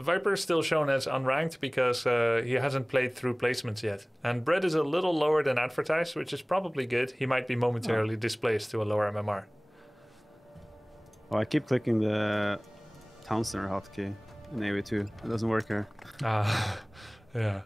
Viper is still shown as unranked because uh, he hasn't played through placements yet. And Brett is a little lower than advertised, which is probably good. He might be momentarily displaced to a lower MMR. Oh, I keep clicking the town center hotkey in AoE2. It doesn't work here. Ah, yeah.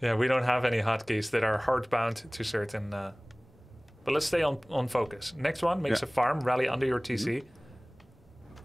Yeah, we don't have any hotkeys that are hardbound to certain. Uh... But let's stay on, on focus. Next one makes Yeah. a farm, rally under your TC.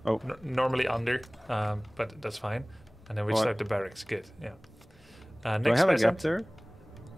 Oh. N- normally under, um, but that's fine. And then we I- start the barracks. Good, yeah. Uh, Do I next have a peasant. gap there?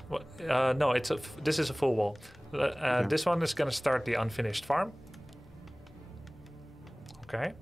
What, uh, no, it's a f- this is a full wall. Uh, uh. This one is going to start the unfinished farm. Okay.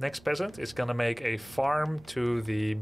Next peasant is going to make a farm to the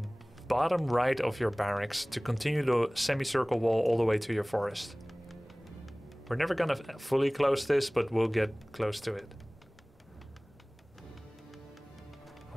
bottom right of your barracks to continue the semicircle wall all the way to your forest. We're never going to fully close this, but we'll get close to it.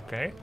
Okay.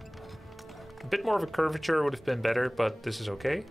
A bit more of a curvature would have been better, but this is okay.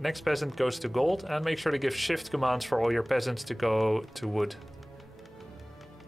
Next peasant goes to gold, and make sure to give shift commands for all your peasants to go to wood.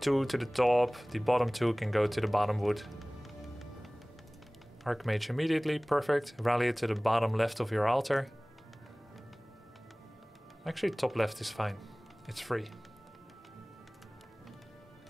Two to the top, the bottom two can go to the bottom wood. Archmage immediately, perfect. Rally it to the bottom left of your altar. Actually, top left is fine. It's free.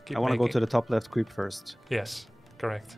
Keep I want to go to the top left creep first. Yes, correct.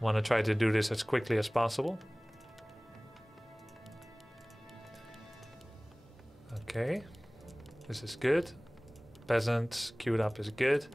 Want to try to do this as quickly as possible. Okay, this is good. Peasants queued up is good.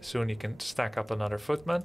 Soon you can stack up another footman.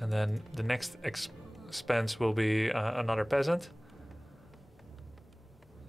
And then the next ex- expense will be uh, another peasant.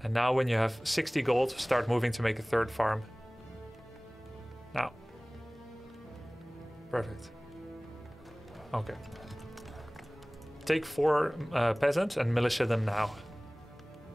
And now, when you have 60 gold, start moving to make a third farm. Perfect. Okay. Take four uh, peasants and militia them now.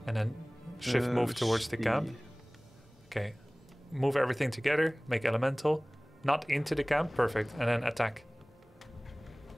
And then shift Uh, move towards the camp. Okay. Move everything together. Make elemental. Not into the camp. Perfect. And then attack.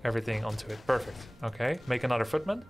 Everything onto it. Perfect. Okay. Make another footman.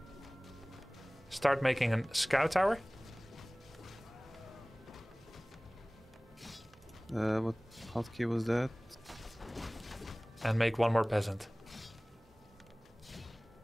Start making a scout tower. Uh, what hotkey was that? And make one more peasant.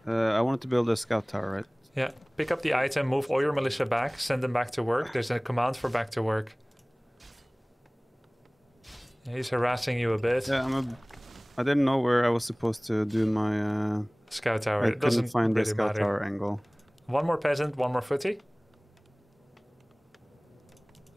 Uh, I wanted to build a scout tower, right? Yeah, pick up the item, move all your militia back, send them back to work. There's a command for back to work. He's harassing you a bit. Yeah, I'm a. I didn't know where I was supposed to do my. Uh, Scout tower. I it doesn't couldn't find the scout matter. tower angle. One more peasant, one more footy.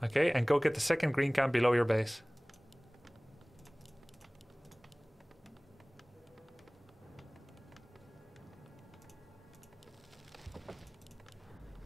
Okay, and go get the second green camp below your base.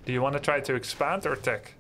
Do you want to try to expand or tech?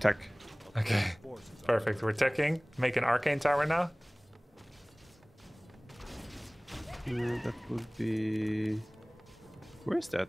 Tech. Okay, perfect. We're teching. Make an arcane tower now. Uh, that would be. Where is that?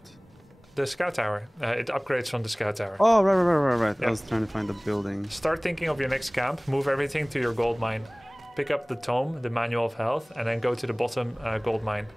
The scout tower. Uh, it upgrades from the scout tower. Oh, right, right, right, right, right. Yeah. I was trying to find the building. Start thinking of your next camp. Move everything to your gold mine. Pick up the tome, the manual of health, and then go to the bottom uh, gold mine.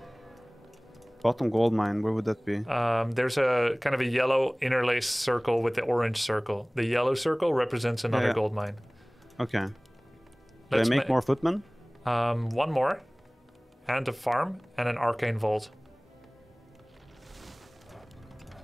Bottom gold mine. Where would that be? Um, there's a kind of a yellow interlaced circle with the orange circle. The yellow circle represents another yeah. gold mine. Okay. Do I Let's make ma- more footmen? Um, one more, and a farm, and an arcane vault.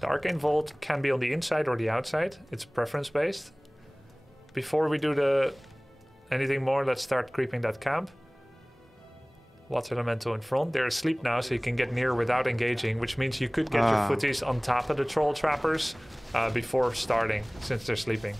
The arcane vault can be on the inside or the outside. It's preference based. Before we do the anything more, let's start creeping that camp. Water elemental in front. They're asleep now, so you can get near without engaging, which means you could get Ah. your footies on top of the troll trappers uh, before starting, since they're sleeping.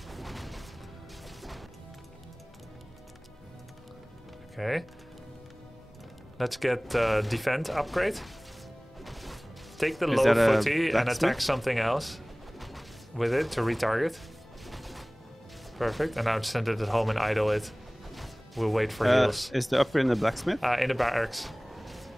Okay. Let's get uh, defend upgrade. Take the Is low footy and attack something else with it to retarget. Perfect. And now send it at home and idle it. We'll wait for Uh, heals. is the upgrade in the blacksmith Uh, in the barracks.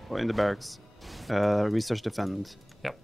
or in the barracks? Uh, research defend. Yep.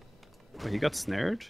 Oh, he got snared.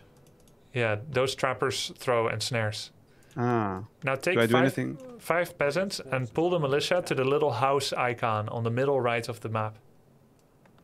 Yeah, those trappers throw and snares. Ah. Now take Do I do five, anything? five peasants and pull the militia to the little house icon on the middle right of the map.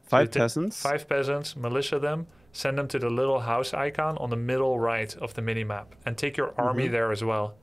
Five ta- peasants. Five peasants, militia them, send them to the little house icon on the middle right of the mini map, and take your army Mhm. there as well.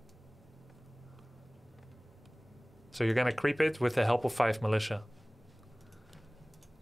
So you're gonna creep it with the help of five militia.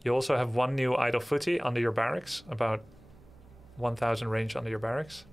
You also have one new idle footy under your barracks, about 1,000 range under your barracks.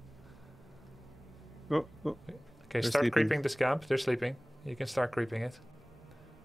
Oh, oh. Okay, They're start sleeping. creeping this camp. They're sleeping. You can start creeping it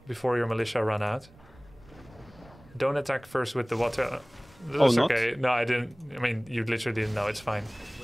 before your militia run out. Don't attack first with the water. uh, That's not? okay. No, I didn't. I mean, you literally didn't know. It's fine.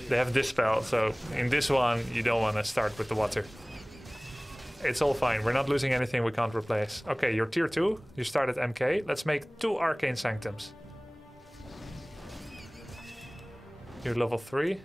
They have dispel, so in this one, you don't want to start with the water. It's all fine. We're not losing anything we can't replace. Okay, you're tier 2. You start at MK. Let's make two Arcane Sanctums. You're level 3.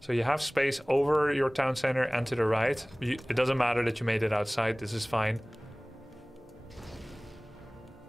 So you have space over your town center and to the right. You, it doesn't matter that you made it outside. This is fine.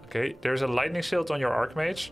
Okay, there's a lightning shield on your archmage,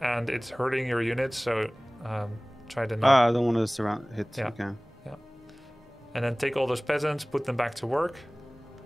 and it's hurting your units. So um, try to not. Ah, I don't want to surround hit. Yeah. Okay. And then take all those peasants, put them back to work.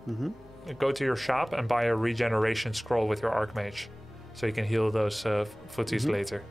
Mm-hmm. Go to your shop and buy a regeneration scroll with your archmage, so you can heal those uh, footies Mhm. later,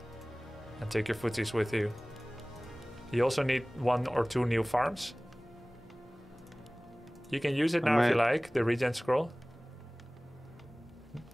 and take your footies with you. You also need one or two new farms. You can use it I now if you like, the regen scroll.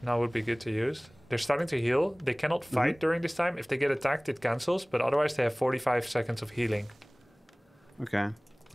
Now would be good to use. They're starting to heal. They cannot fight Mhm. during this time. If they get attacked, it cancels, but otherwise they have 45 seconds of healing. Okay.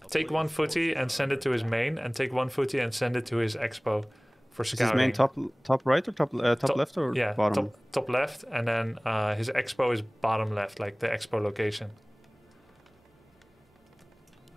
Take one footy and send it to his main, and take one footy and send it to his expo for Is his main top top right or top uh, top, Top- left or yeah, bottom? top top left, and then uh, his expo is bottom left, like the expo location.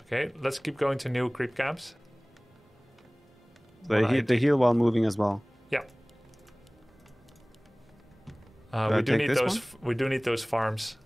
Okay, let's keep going to new creep camps. They, he, they heal while moving as well. Yeah. Uh, we do need those. We do need those farms.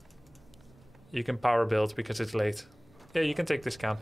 You can power build because it's late. Yeah, you can take this camp.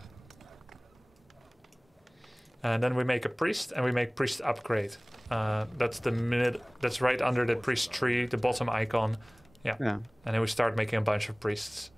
And then we make a priest, and we make priest upgrade. Uh, that's the mid. That's right under the priest tree, the bottom icon. Yeah. yeah. And then we start making a bunch of priests.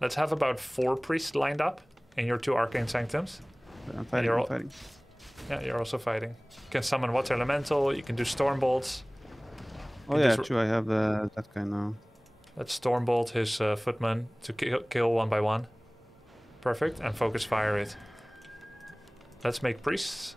Let's have about four priests lined up in your two arcane sanctums. I'm fighting. you're I'm fighting. Yeah, you're also fighting. You can summon water elemental. You can do storm bolts. Oh yeah, true. I have uh, that guy now. Let's stormbolt his uh, footman to kill, kill one by one. Perfect, and focus fire it. Let's make priests.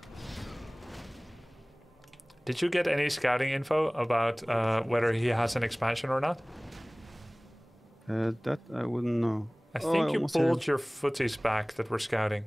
Did you get any scouting info about uh, whether he has an expansion or not? Uh, that I wouldn't know. I Oh, think I you pulled your footies back that were scouting.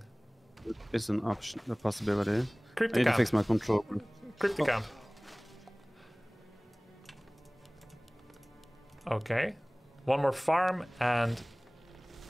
It's an option, a possibility. Creep I need to fix my control. group. Oh. camp. Okay. One more farm and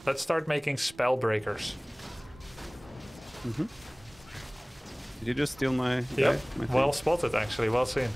let's start making spell breakers. Mhm. Did you just steal my? Yep. guy? My thing? Well spotted, actually. Well seen.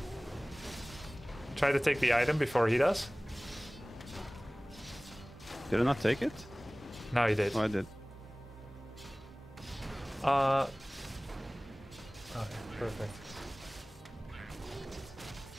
Try to take the item before he does. Did I not take it? No, he did. Oh, I did. Uh. Okay, perfect.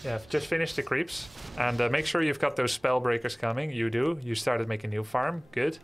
Yeah, just finish the creeps and uh, make sure you've got those spell breakers coming. You do. You started making new farm. Good.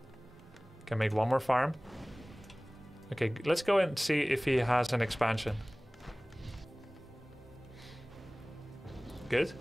Can make one more farm. Okay, let's go and see if he has an expansion. Good.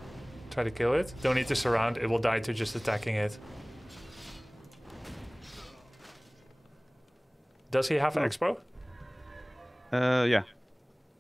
Try to kill it. Don't need to surround. It will die to just attacking it. Does he have Oh. expo? Uh, yeah.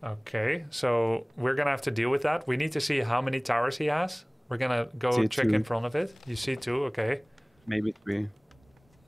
Okay, so we're gonna have to deal with that. We need to see how many towers he has. We're gonna go See check in front of it. You see two, okay. Maybe three.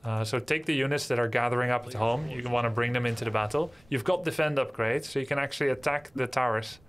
Uh, so take the units that are gathering up at home. You want to bring them into the battle. You've got defend upgrade, so you can actually attack the towers.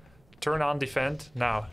Turn on defend now,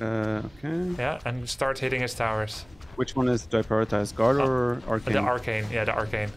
Uh, okay. yeah, and start hitting his towers. Which one is do I prioritize? Guard Uh, or arcane? The arcane, yeah, the arcane.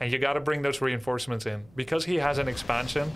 And you got to bring those reinforcements in because he has an expansion.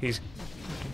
He's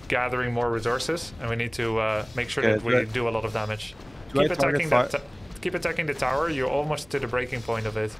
gathering more resources, and we need to uh, make sure Okay, that we do I- do a lot of damage. I keep attacking that. keep attacking the tower. You're almost to the breaking point of it.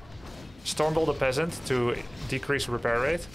Stormbolt the peasant to decrease repair rate,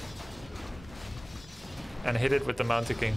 and hit it with the Mountain King.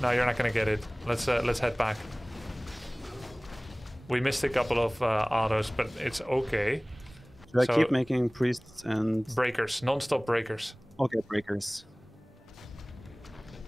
No, you're not gonna get it. Let's uh, let's head back. We missed a couple of uh, autos, but it's okay. Should I keep making priests and Breakers, non-stop breakers. okay breakers?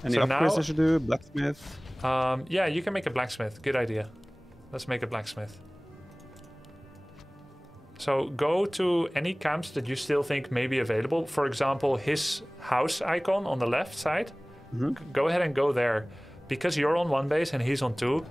Any So upgrades now- I should do? Blacksmith. Um, yeah, you can make a blacksmith. Good idea. Let's make a blacksmith. So go to any camps that you still think may be available. For example, his house icon on the left side. Mhm. Go ahead and go there. Because you're on one base and he's on two,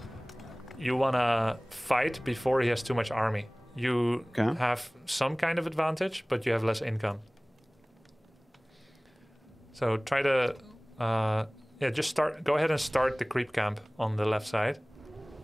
you wanna fight before he has too much army. You Okay. have some kind of advantage, but you have less income. So try to, uh, yeah, just start. Go ahead and start the creep camp on the left side,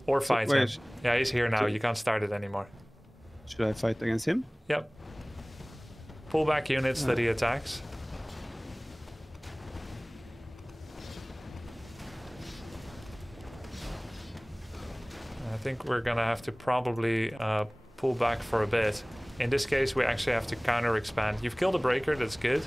or So, fight him. Yeah, he's here now. You can't start it anymore. Should I fight against him? Yep. Pull back units that he attacks. I think we're gonna have to probably uh, pull back for a bit. In this case, we actually have to counter expand. You've killed a breaker, that's good.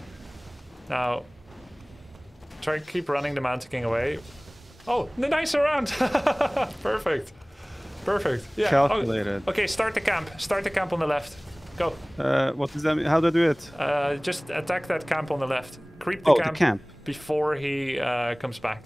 Now, try to keep running the Mountain King away. Oh, the nice around! Perfect. Perfect. Yeah. oh, Calculated. okay, start the camp. Start the camp on the left. Go. Uh, what does that mean? How do I do it? Uh, just attack that camp on the left. Creep the Oh, camp, the camp. before he uh, comes back.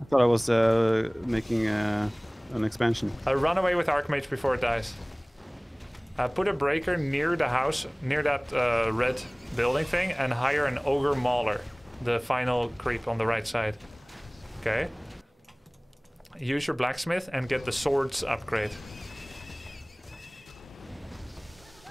I thought I was uh, making uh, an expansion. Uh, run away with Archmage before it dies. Uh, put a breaker near the house, near that uh, red building thing, and hire an Ogre Mauler, the final creep on the right side. Okay. Use your blacksmith and get the swords upgrade.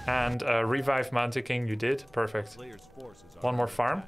And uh, revive Mountain King, you did. Perfect. One more farm.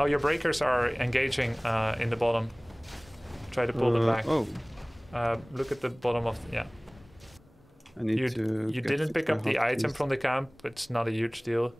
Oh, your breakers are engaging uh, in the bottom. Try to pull them Uh, back. Oh, Uh, look at the bottom of yeah. I need You to. you didn't pick up the item hotkeys. from the camp. It's not a huge deal.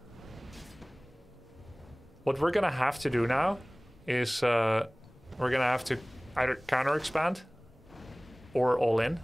What we're gonna have to do now is uh, we're gonna have to either counter expand or all in.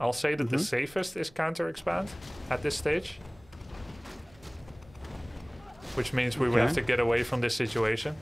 I'll say that the Mhm. safest is counter expand at this stage. Which means we would have to get away from this situation.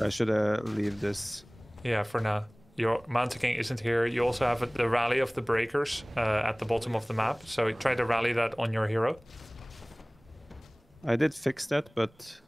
I should uh, leave this. Yeah, for now. Your Mountain King isn't here. You also have the rally of the breakers uh, at the bottom of the map. So try to rally that on your hero. I did fix that, but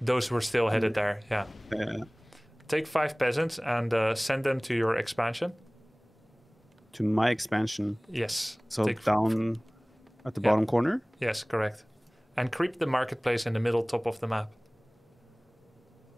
Those were still headed there. Yeah. uh, Take five peasants and uh, send them to your expansion. to my expansion, Yes. so Take, down at the Yeah. bottom corner. Yes, correct. And creep the marketplace in the middle top of the map.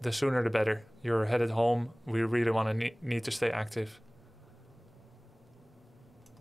The sooner the better. You're headed home. We really want to ne- need to stay active.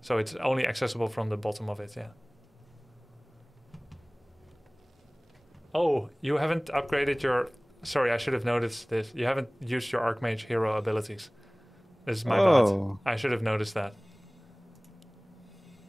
So it's only accessible from the bottom of it, yeah. Oh, you haven't upgraded your. Sorry, I should have noticed this. You haven't used your Archmage hero abilities. This is my bad. oh, I should have noticed that.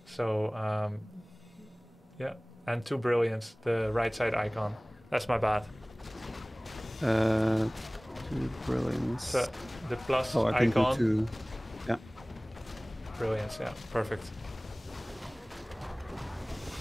So, um, yeah, and two brilliance, the right side icon. That's my bad. uh, two brilliance. So the plus oh, I can do icon, two. brilliance. Yeah, perfect.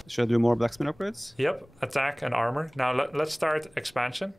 Should I do more blacksmith upgrades? Yep, attack and armor. Now let, let's start expansion.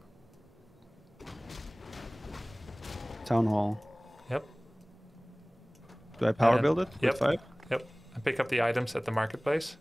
Town hall. Yep. Do I power And- build it? with yep. Five. and pick up the items at the marketplace.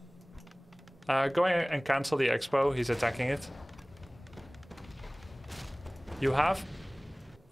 Uh, go ahead and cancel the expo. He's attacking it. You have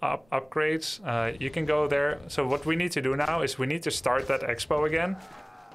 up upgrades. Uh, you can go there. So what we need to do now is we need to start that expo again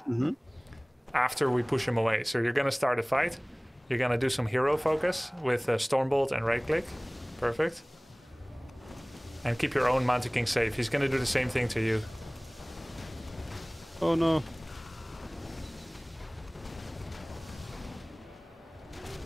Mm-hmm. after we push him away. So you're gonna start a fight. You're gonna do some hero focus with uh, Stormbolt and right click. Perfect. And keep your own Mountain King safe. He's gonna do the same thing to you. Oh no.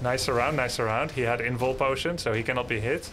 Nice around, nice around. He had invul potion, so he cannot be hit.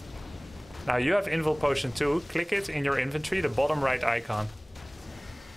Now you have invul potion too. Click it in your inventory, the bottom right icon.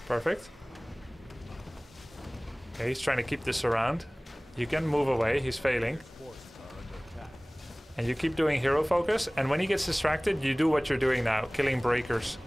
Perfect. Okay, he's trying to keep this around. You can move away, he's failing. And you keep doing hero focus, and when he gets distracted, you do what you're doing now, killing breakers.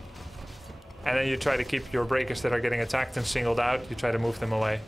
And then you try to keep your breakers that are getting attacked and singled out, you try to move them away.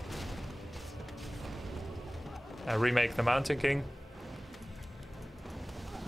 And remake the Mountain King.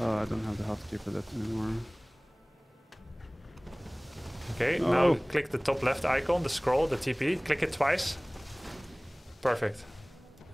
Oh, I don't have the hotkey for that anymore. Okay, No. now click the top left icon, the scroll, the TP. Click it twice. Perfect.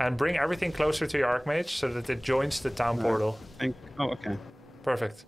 And bring everything closer to your Archmage so that it joins the town No. portal. Think. Oh, okay. Perfect.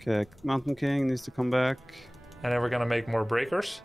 Okay, Mountain King needs to come back. And then we're gonna make more breakers.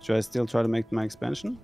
Should I still try to make my expansion?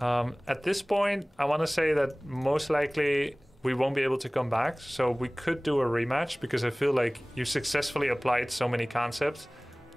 Um, at this point, I want to say that most likely we won't be able to come back. So we could do a rematch because I feel like you successfully applied so many concepts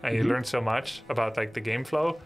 and you Mhm. learned so much about like the game flow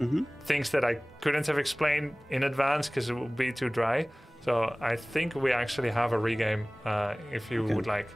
Mm-hmm. things that I couldn't have explained in advance because it would be too dry. So I think we actually have a regame uh, if you Okay. would like.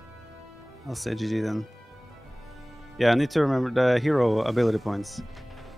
I'll say GG then. Yeah, I need to remember the hero ability points.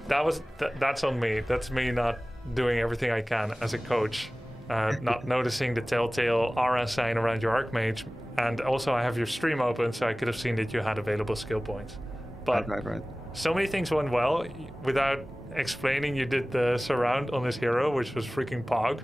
That was th- that's on me. That's me not doing everything I can as a coach, uh, not noticing the telltale aura sign around your archmage, and also I have your stream open, so I could have seen that you had available skill points. But right, right, right. so many things went well without explaining. You did the surround on this hero, which was freaking pog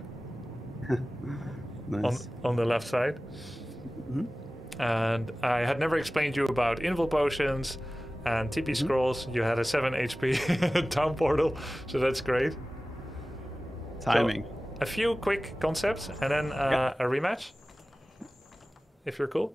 on Nice. on the left side. Mhm. And I had never explained you about invul potions and TP scrolls. You had a 7 HP town portal, so that's great. Timing. A few quick concepts and then uh, Yeah. a rematch. If you're cool.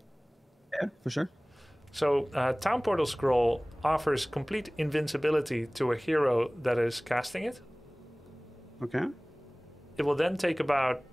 yeah, for sure. So, uh, Town Portal Scroll offers complete invincibility to a hero that is casting it. Okay. It will then take about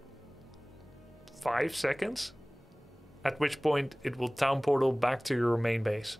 five seconds, at which point it will Town Portal back to your main base.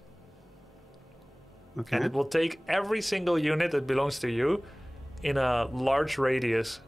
Okay. And it will take every single unit that belongs to you in a large radius,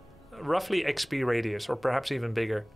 roughly XP radius, or perhaps even bigger.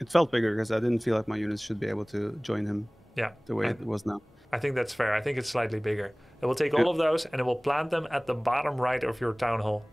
It felt bigger because I didn't feel like my units should be able to join him Yeah, the way I- it was now. I think that's fair. I think it's slightly bigger. It will take all of those and it will plant them at the bottom right of your town hall.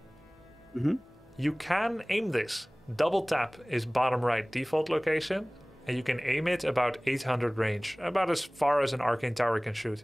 Mm-hmm. You can aim this. Double tap is bottom right default location, and you can aim it about 800 range, about as far as an arcane tower can shoot.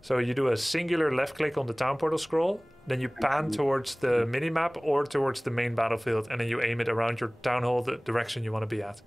So you do a singular left click on the town portal scroll, then you pan towards the minimap or towards the main battlefield, and then you aim it around your town hall the direction you want to be at.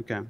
Okay.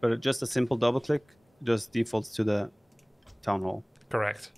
But just a simple double click just defaults to the town hall. Correct.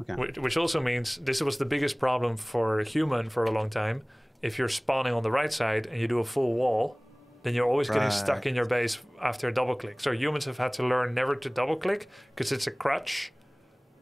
Okay. Which, which also means this was the biggest problem for a human for a long time. If you're spawning on the right side and you do a full wall, then you're always getting stuck in your base after a double click. So humans have had to learn never to double click because it's a crutch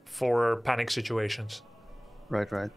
for panic situations. Right, right.